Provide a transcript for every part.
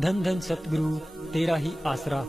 ਧੰਨ ਧੰਨ ਸਤਿਗੁਰੂ, ਤੇਰਾ ਹੀ ਆਸਰਾ।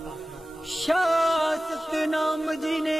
ਸ਼ਾਸਤ ਨਾਮ ਜੀ ਨੇ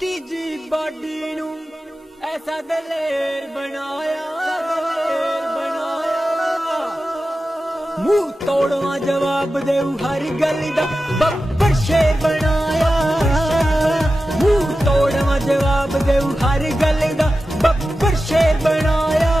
ਤੀਜੀ ਬਾਡੀ ਨੂੰ ਐਸਾ ਦਲੇਰ ਬਣਾਇਆ ਮੂੰਹ ਤੋੜਵਾ ਜਵਾਬ ਦੇਉ ਹਰ ਗੱਲ ਦਾ, ਬੱਬਰ ਸ਼ੇਰ ਬਣਾਇਆ। ਮੂੰਹ ਤੋੜਵਾ ਜਵਾਬ ਦੇਉ ਹਰ ਗੱਲ ਦਾ, ਬੱਬਰ ਸ਼ੇਰ ਬਣਾਇਆ।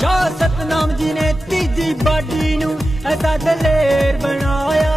ਸ਼ਾਹ ਸਤਨਾਮ ਜੀ ਨੇ ਤੀਜੀ ਬਾਡੀ ਨੂੰ ਐਸਾ ਦਲੇਰ ਬਣਾਇਆ।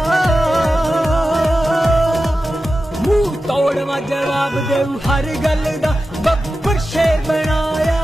ਮੂੰਹ ਤੋੜਵਾ ਜਵਾਬ ਦੇਉ ਹਰ ਗੱਲ ਦਾ, ਬੱਬਰ ਸ਼ੇਰ ਬਣਾਇਆ।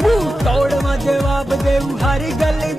ਮੂੰਹ ਤੋੜਵਾ ਜਵਾਬ ਦੇਉ ਹਰ ਗੱਲ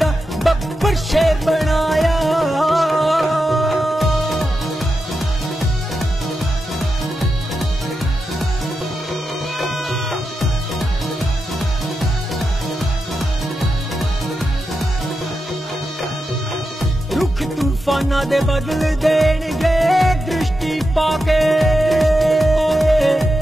ਤੂਫਾਨਾਂ ਦੇ ਬਦਲ ਦੇਣਗੇ ਦ੍ਰਿਸ਼ਟੀ ਪਾ ਕੇ।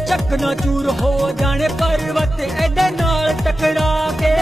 ਚੱਕਨਾ ਚੂਰ ਹੋ ਜਾਣੇ ਪਰਵਤ ਇਹਦੇ ਨਾਲ ਟਕਰਾ ਕੇ।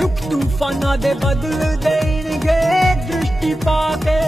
ਰੁੱਖ ਤੂਫਾਨਾਂ ਦੇ ਬਦਲ ਦੇਣਗੇ ਦ੍ਰਿਸ਼ਟੀ ਪਾ ਕੇ।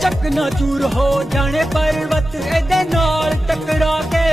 ਚੱਕਨਾ ਚੂਰ ਹੋ ਜਾਣੇ ਪਰਵਤ ਇਹਦੇ ਨਾਲ ਟਕਰਾ ਕੇ।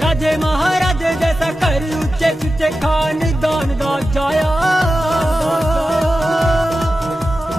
ਰਾਜੇ ਮਹਾਰਾਜੇ ਜੈਸਾ ਘਰ ਉੱਚੇ ਸੁੱਚੇ ਖਾਨਦਾਨ ਦਾ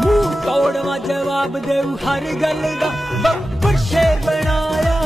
ਮੂੰਹ ਤੋੜਵਾ ਜਵਾਬ ਦੇਉ ਹਰ ਗੱਲ ਦਾ, ਬੱਬਰ ਸ਼ੇਰ ਬਣਾਇਆ।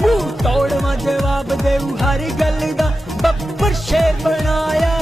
ਮੂੰਹ ਤੋੜਵਾ ਜਵਾਬ ਦੇਉ ਹਰ ਗੱਲ ਦਾ, ਬੱਬਰ ਸ਼ੇਰ ਬਣਾਇਆ।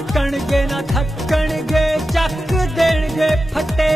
ਨਾ ਨਾ ਥੱਕਣਗੇ, ਚੱਕ ਦੇਣਗੇ ਫੱਟੇ।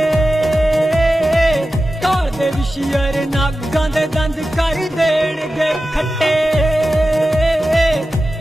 ਕਾਲ ਦੇ ਵਿਸ਼ੀਅਰ ਨਾਗਾਂ ਦੇ ਦੰਦ ਕਰ ਦੇਣਗੇ ਖੱਟੇ।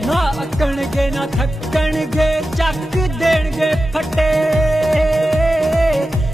ਨਾ ਅਕਣਗੇ, ਨਾ ਥੱਕਣਗੇ, ਚੱਕ ਦੇਣਗੇ ਫੱਟੇ।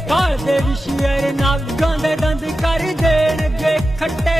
ਕਾਲ ਦੇ ਵਿਸ਼ੀਅਰ ਨਾਗਾਂ ਦੇ ਦੰਦ ਕਰ ਦੇਣਗੇ ਖੱਟੇ।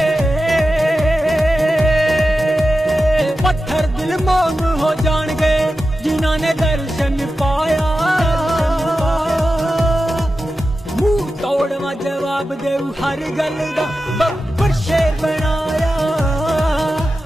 ਪੱਥਰ ਦਿਲ ਮੋਮ ਹੋ ਜਾਣਗੇ, ਜਿਨ੍ਹਾਂ ਨੇ ਤੋੜਵਾ ਜਵਾਬ ਦੇਉ ਹਰ ਗੱਲ ਦਾ ਬੱਬਰ ਸ਼ੇਰ ਬਣਾਇਆ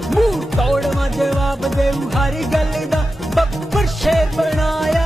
ਮੂੰਹ ਤੋੜਵਾ ਜਵਾਬ ਦੇਉ ਹਰ ਗੱਲ ਦਾ ਬੱਬਰ ਸ਼ੇਰ ਬਣਾਇਆ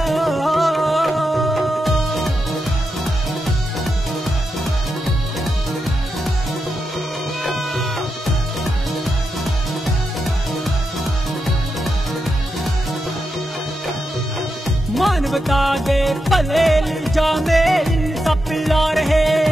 ਮਾਨਵਤਾ ਦੇ ਭਲੇ ਲਿਜਾਮੇ ਇਨਸਾਫ ਲਾ ਰਹੇ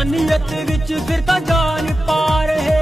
ਇਨਸਾਨੀਅਤ ਵਿੱਚ ਫਿਰ ਤਾਂ ਜਾਨ ਪਾ ਰਹੇ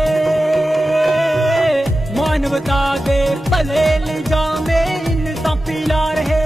ਮਾਨਵਤਾ ਦੇ ਭਲੇ ਲਿਜਾਮੇ ਇਨਸਾਫ ਲਾ ਰਹੇ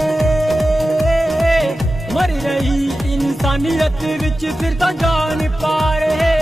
ਮਰ ਰਹੀ ਇਨਸਾਨੀਅਤ ਵਿੱਚ ਫਿਰ ਤਾਂ ਜਾਨ ਪਾ ਰਹੇ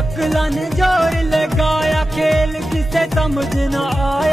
ਅਕਲਾਂ ਨੇ ਜ਼ੋਰ ਲਗਾਇਆ ਖੇਲ ਕਿਸੇ ਸਮਝ ਨਾ ਆਇਆ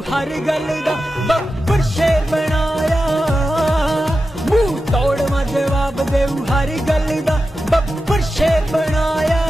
ਜਵਾਬ ਦੇਉ ਹਰ ਗੱਲ ਦਾ ਬੱਬਰ ਸ਼ੇਰ ਬਣਾਇਆ। ਮੂੰਹ ਤੋੜਵਾ ਜਵਾਬ ਦੇਉ ਹਰ ਗੱਲ ਦਾ ਬੱਬਰ ਸ਼ੇਰ ਬਣਾਇਆ।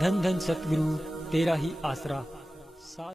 ਧੰਨ ਧੰਨ ਸਤਿਗੁਰੂ, ਤੇਰਾ ਹੀ ਆਸਰਾ।